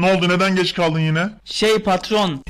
Ne oldu neden geç kaldın yine? Şey patron,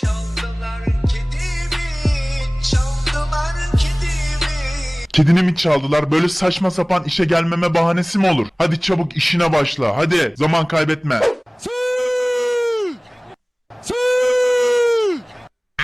Çaldılar kedimi, çaldılar kedimi. Kedini mi çaldılar? Böyle saçma sapan işe gelmeme bahanesi mi olur? Hadi çabuk işine başla. Hadi zaman kaybetme.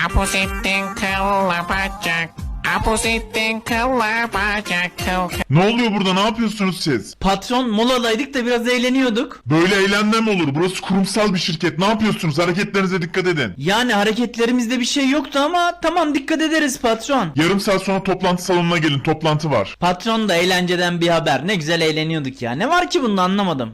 Aposettin kılla bacak. Aposettin kılla bacak. Kıl Ne oluyor burada? Ne yapıyorsunuz siz? patron moladaydık da biraz eğleniyorduk. Böyle eğlenme mi olur? Burası kurumsal bir şirket. Ne yapıyorsunuz? Hareketlerinize dikkat edin. Yani hareketlerimizde bir şey yoktu ama tamam dikkat ederiz patron. Yarım saat sonra toplantı salonuna gelin. Toplantı var. Patron da eğlenceden bir haber. Ne güzel eğleniyorduk ya. Ne var ki bunda anlamadım.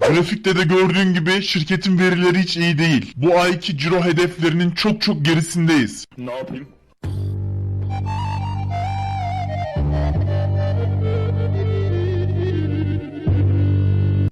Grafikte de gördüğün gibi şirketin verileri hiç iyi değil. Bu ayki ciro hedeflerinin çok çok gerisindeyiz. Ne yapayım?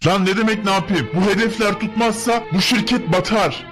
Lan ne demek ne yapayım? Bu hedefler tutmazsa bu şirket batar.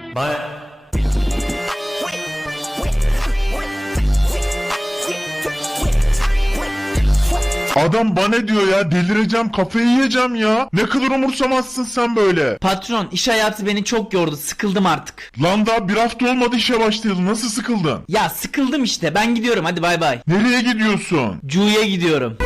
Adam bana diyor ya delireceğim kafayı yiyeceğim ya. Ne kadar umursamazsın sen böyle. Patron iş hayatı beni çok yordu. Sıkıldım artık. Lan daha bir hafta olmadı işe başlayalı nasıl sıkıldın? Ya sıkıldım işte. Ben gidiyorum. Hadi bay bay. Nereye gidiyorsun? Cu'ya gidiyorum.